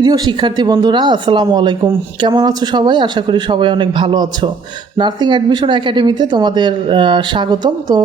প্রিয় শিক্ষার্থী বন্ধুরা, আসসালামু আলাইকুম। কেমন আছো সবাই? আশা করি সবাই অনেক ভালো আছো। নার্সিং অ্যাডমিশন একাডেমিতে তোমাদের স্বাগতম। তো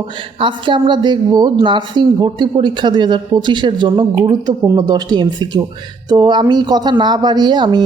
আজকে আমরা দেখব নার্সিং ভর্তি পরীক্ষা দুই হাজার পঁচিশের জন্য গুরুত্বপূর্ণ দশটি এমসিকিউ। তো আমি কথা না বাড়িয়ে আমি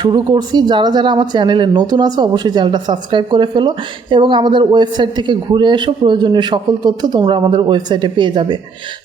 শুরু করছি। যারা যারা আমার চ্যানেলে নতুন আছো, অবশ্যই চ্যানেলটা সাবস্ক্রাইব করে ফেলো এবং আমাদের ওয়েবসাইট থেকে ঘুরে এসো। প্রয়োজনীয় সকল তথ্য তোমরা আমাদের ওয়েবসাইটে পেয়ে যাবে।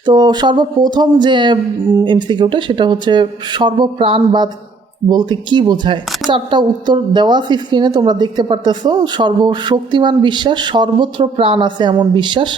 তো সর্বপ্রথম যে এমসিকিউটা, সেটা হচ্ছে সর্বপ্রাণবাদ বলতে কি বোঝায়? চারটা উত্তর দেওয়া আছে স্ক্রিনে তোমরা দেখতে পারতেছো। সর্বশক্তিমান বিশ্বাস, সর্বত্র প্রাণ আছে এমন বিশ্বাস,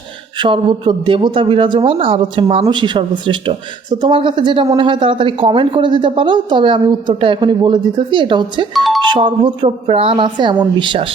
সর্বত্র দেবতা বিরাজমান আর হচ্ছে মানুষই সর্বশ্রেষ্ঠ। তো তোমার কাছে যেটা মনে হয় তাড়াতাড়ি কমেন্ট করে দিতে পারো, তবে আমি উত্তরটা এখনই বলে দিতেছি, এটা হচ্ছে সর্বত্র প্রাণ আছে এমন বিশ্বাস।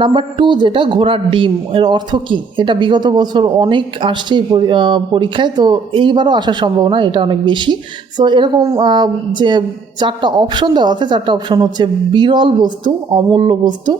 নাম্বার টু যেটা, ঘোড়ার ডিম, এর অর্থ কী? এটা বিগত বছর অনেক আসছে পরীক্ষায়, তো এইবারও আসার সম্ভাবনা এটা অনেক বেশি। সো এরকম যে চারটা অপশন দেওয়া আছে, চারটা অপশন হচ্ছে বিরল বস্তু, অমূল্য বস্তু,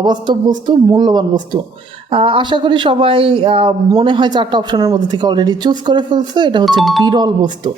অবাস্তব বস্তু, মূল্যবান বস্তু। আশা করি সবাই মনে হয় চারটা অপশনের মধ্যে থেকে অলরেডি চুজ করে ফেলছে, এটা হচ্ছে বিরল বস্তু।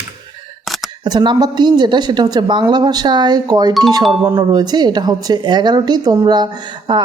আচ্ছা নাম্বার তিন যেটা, সেটা হচ্ছে বাংলা ভাষায় কয়টি স্বরবর্ণ রয়েছে? এটা হচ্ছে এগারোটি। তোমরা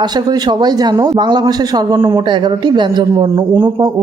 আশা করি সবাই জানো, বাংলা ভাষায় স্বরবর্ণ মোট এগারোটি ব্যঞ্জনবর্ণ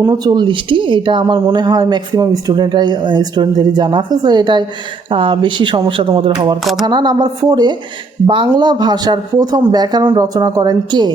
উনচল্লিশটি। এটা আমার মনে হয় ম্যাক্সিমাম স্টুডেন্টরাই স্টুডেন্টদেরই জানা আছে তো এটাই বেশি সমস্যা তোমাদের হওয়ার কথা না। নাম্বার ফোরে বাংলা ভাষার প্রথম ব্যাকরণ রচনা করেন কে?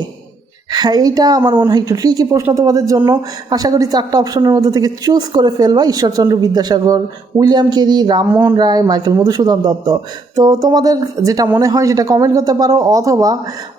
হ্যাঁ এইটা আমার মনে হয় একটু ট্রিকি প্রশ্ন তোমাদের জন্য। আশা করি চারটা অপশনের মধ্যে থেকে চুজ করে ফেলবা। Ishwarchandra Vidyasagar, William Carey, Rammohan Roy, Michael Madhusudan Dutta. তো তোমাদের যেটা মনে হয় সেটা কমেন্ট করতে পারো, অথবা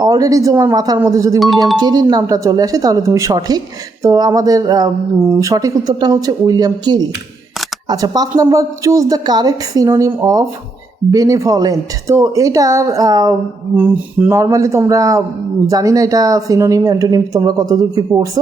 অলরেডি তোমার মাথার মধ্যে যদি উইলিয়াম কেরির নামটা চলে আসে, তাহলে তুমি সঠিক। তো আমাদের সঠিক উত্তরটা হচ্ছে উইলিয়াম কেরি। আচ্ছা পাঁচ number choose the correct synonym of benevolent তো এটার নর্মালি তোমরা জানি না এটা সিনোনিম অ্যান্টোনিম তোমরা কতদূর কি পড়ছো।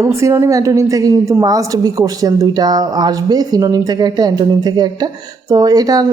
এবং সিনোনিম অ্যান্টোনিম থেকে কিন্তু মাস্ট বি কোশ্চেন দুইটা আসবে। সিনোনিম থেকে একটা অ্যান্টোনিম থেকে একটা। তো এটার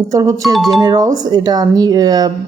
উত্তর হচ্ছে জেনেরলস এটা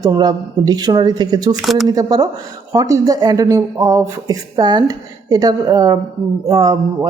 তোমরা ডিকশনারি থেকে চুজ করে নিতে পারো। What is the antonym of expand এটার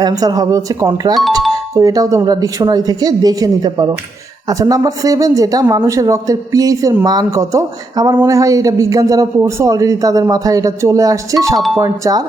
অ্যান্সার হবে হচ্ছে কন্ট্রাক্ট তো এটাও তোমরা ডিকশনারি থেকে দেখে নিতে পারো। আচ্ছা নাম্বার সেভেন যেটা, মানুষের রক্তের পিএইচ এর মান কত? আমার মনে হয় এটা বিজ্ঞান যারা পড়ছে অলরেডি তাদের মাথায় এটা চলে আসছে, সাত পয়েন্ট চার।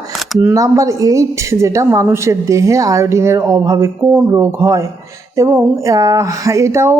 নাম্বার এইট যেটা, মানুষের দেহে আয়োডিনের অভাবে কোন রোগ হয়? এবং এটাও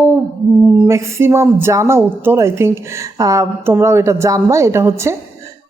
ম্যাক্সিমাম জানা উত্তর আই থিঙ্ক তোমরাও এটা জানবা, এটা হচ্ছে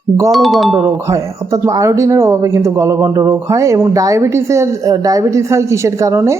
গলগণ্ড রোগ হয়। অর্থাৎ আয়োডিনের অভাবে কিন্তু গলগণ্ড রোগ হয় এবং ডায়াবেটিসের ডায়াবেটিস হয় কিসের কারণে?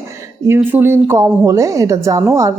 ইনসুলিন কম হলে, এটা জানো। আর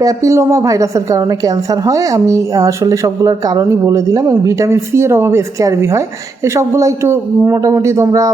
প্যাপিলোমা ভাইরাসের কারণে ক্যান্সার হয়। আমি আসলে সবগুলোর কারণই বলে দিলাম এবং ভিটামিন সি এর অভাবে স্ক্যারবি হয়। এই সবগুলো একটু মোটামুটি তোমরা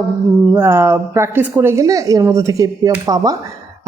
প্র্যাকটিস করে গেলে এর মধ্যে থেকে পাবা।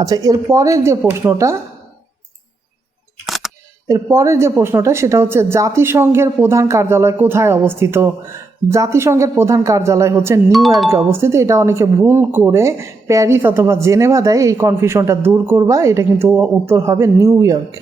আচ্ছা এর পরের যে প্রশ্নটা এর পরের যে প্রশ্নটা, সেটা হচ্ছে জাতিসংঘের প্রধান কার্যালয় কোথায় অবস্থিত? জাতিসংঘের প্রধান কার্যালয় হচ্ছে নিউ ইয়র্কে অবস্থিত। এটা অনেকে ভুল করে প্যারিস অথবা জেনেভা দেয়। এই কনফিউশনটা দূর করবা। এটা কিন্তু উত্তর হবে নিউ ইয়র্ক।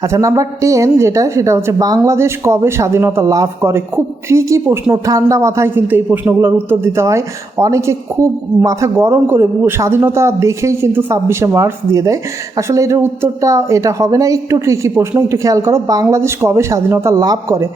আচ্ছা নাম্বার টেন যেটা, সেটা হচ্ছে বাংলাদেশ কবে স্বাধীনতা লাভ করে? খুব ট্রিকি প্রশ্ন, ঠান্ডা মাথায় কিন্তু এই প্রশ্নগুলোর উত্তর দিতে হয়। অনেকে খুব মাথা গরম করে স্বাধীনতা দেখেই কিন্তু ছাব্বিশে মার্চ দিয়ে দেয়। আসলে এটার উত্তরটা, এটা হবে না, একটু ট্রিকি প্রশ্ন, একটু খেয়াল করো। বাংলাদেশ কবে স্বাধীনতা লাভ করে?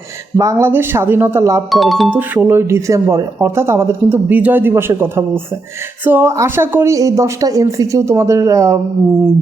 বাংলাদেশ স্বাধীনতা লাভ করে কিন্তু ষোলোই ডিসেম্বরে, অর্থাৎ আমাদের কিন্তু বিজয় দিবসের কথা বলছে। সো আশা করি এই দশটা এমসিকিউ তোমাদের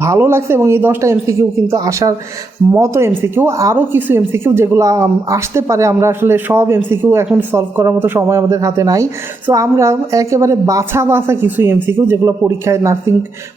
ভালো লাগছে এবং এই দশটা এমসিকিউ কিন্তু আসার মতো এমসিকিউ আরও কিছু এমসিকিউ যেগুলো আসতে পারে আমরা আসলে সব এমসিকিউ এখন সলভ করার মতো সময় আমাদের হাতে নাই। সো আমরা একেবারে বাছা বাছা কিছু এমসিকিউ যেগুলো পরীক্ষায় নার্সিং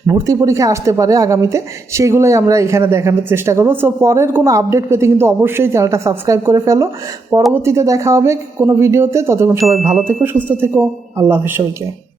ভর্তি পরীক্ষায় আসতে পারে আগামীতে, সেগুলোই আমরা এখানে দেখানোর চেষ্টা করব। সো পরের কোনো আপডেট পেতে কিন্তু অবশ্যই চ্যানেলটা সাবস্ক্রাইব করে ফেলো। পরবর্তীতে দেখা হবে কোনো ভিডিওতে ততক্ষণ সবাই ভালো থেকো, সুস্থ থেকো। আল্লাহ হাফিজ সবাইকে।